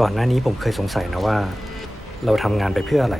ก่อนหน้านี้ผมเคยสงสัยนะว่า เราทำงานไปเพื่ออะไร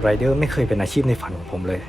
ไรเดอร์ไม่เคยเป็นอาชีพในฝันของผมเลย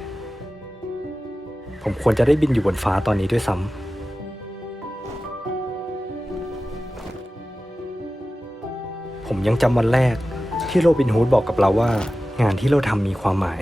ผมควรจะได้บินอยู่บนฟ้าตอนนี้ด้วยซ้ำ ผมยังจำวันแรกที่โรบินฮูดบอกกับเราว่า งานที่เราทำมีความหมาย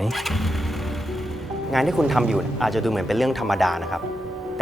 งานที่คุณทำอยู่อาจจะดูเหมือนเป็นเรื่องธรรมดานะครับ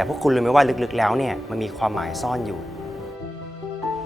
แต่พวกคุณรู้ไหมว่าลึกๆแล้วเนี่ยมันมีความหมายซ่อนอยู่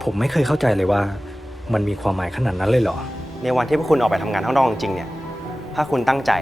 ผมไม่เคยเข้าใจเลยว่า มันมีความหมายขนาดนั้นเลยเหรอ ในวันที่พวกคุณออกไปทำงานข้างนอกจริงๆเนี่ย ถ้าคุณตั้งใจ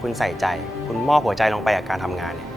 คุณใส่ใจ คุณมอบหัวใจลงไปกับการทำงานเนี่ย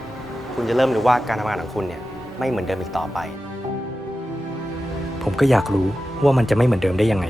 คุณจะเริ่มรู้ว่าการทำงานของคุณเนี่ยไม่เหมือนเดิมอีกต่อไป ผมก็อยากรู้ว่ามันจะไม่เหมือนเดิมได้ยังไง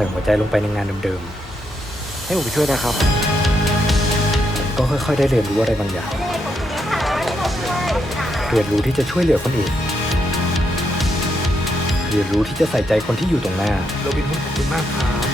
ใส่หัวใจลงไปในงานเดิมๆ ให้ผมไปช่วยนะครับ ผมก็ค่อยๆ ได้เรียนรู้อะไรบางอย่าง เรียนรู้ที่จะช่วยเหลือคนอื่น เรียนรู้ที่จะใส่ใจคนที่อยู่ตรงหน้า โรบินฮูดขอบคุณมากครับ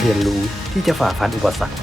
เรียนรู้ที่จะฝ่าฟันอุปสรรค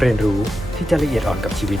เรียนรู้ที่จะละเอียดอ่อนกับชีวิต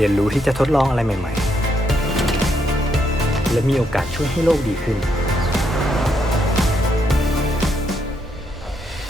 เรียนรู้ที่จะทดลองอะไรใหม่ ๆ และมีโอกาสช่วยให้โลกดีขึ้น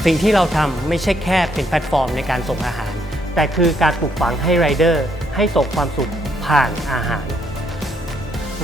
สิ่งที่เราทำไม่ใช่แค่เป็นแพลตฟอร์มในการส่งอาหาร แต่คือการปลูกฝังให้ไรเดอร์ให้ส่งความสุขผ่านอาหาร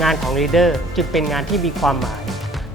งานของไรเดอร์จึงเป็นงานที่มีความหมาย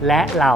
และเรา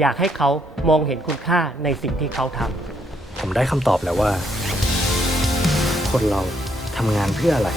อยากให้เขามองเห็นคุณค่าในสิ่งที่เขาทำผมได้คำตอบแล้วว่า คนเราทำงานเพื่ออะไร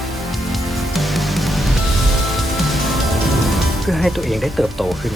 เพื่อให้ตัวเองได้เติบโตขึ้น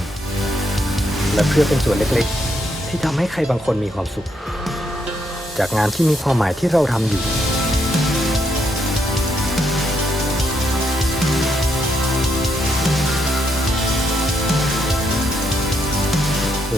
และเพื่อเป็นส่วนเล็กๆ ที่ทำให้ใครบางคนมีความสุข จากงานที่มีความหมายที่เราทำอยู่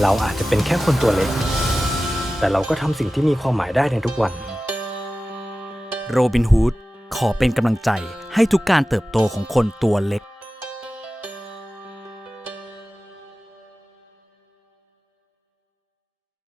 เราอาจจะเป็นแค่คนตัวเล็ก แต่เราก็ทำสิ่งที่มีความหมายได้ในทุกวัน โรบินฮูดขอเป็นกำลังใจให้ทุกการเติบโตของคนตัวเล็ก